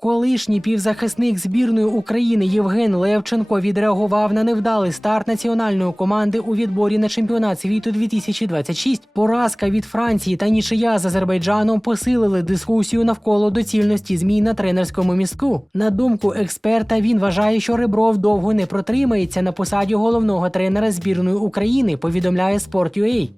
Колишній півзахисник збірної України Євген Левченко відреагував на невдалий старт національної команди у відборі на чемпіонат світу 2026. Поразка від Франції та нічия з Азербайджаном посилили дискусію навколо доцільності змін на тренерському містку. На думку експерта, він вважає, що Ребров довго не протримається на посаді головного тренера збірної України. Повідомляє Sport.ua.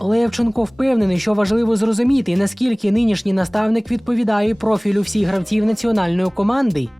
Левченко впевнений, що важливо зрозуміти, наскільки нинішній наставник відповідає профілю всіх гравців національної команди.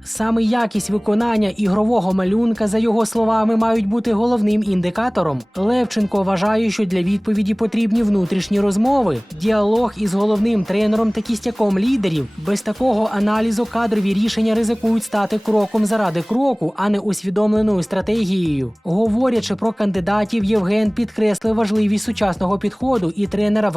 Саме якість виконання ігрового малюнка, за його словами, мають бути головним індикатором. Левченко вважає, що для відповіді потрібні внутрішні розмови, діалог із головним тренером та кістяком лідерів. Без такого аналізу кадрові рішення ризикують стати кроком заради кроку, а не усвідомленою стратегією. Говорячи про кандидатів, Євген підкреслив важливість сучасного підходу і тренера в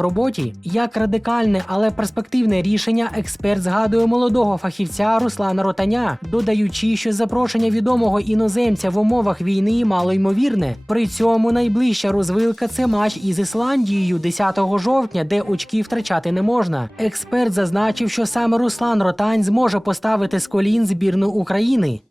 роботі. Як радикальне, але перспективне рішення, експерт згадує молодого фахівця Руслана Ротаня, додаючи, що запрошення відомого іноземця в умовах війни мало ймовірне. При цьому найближча розвилка це матч із Ісландією 10 жовтня, де очки втрачати не можна. Експерт зазначив, що саме Руслан Ротань зможе поставити з колін збірну України.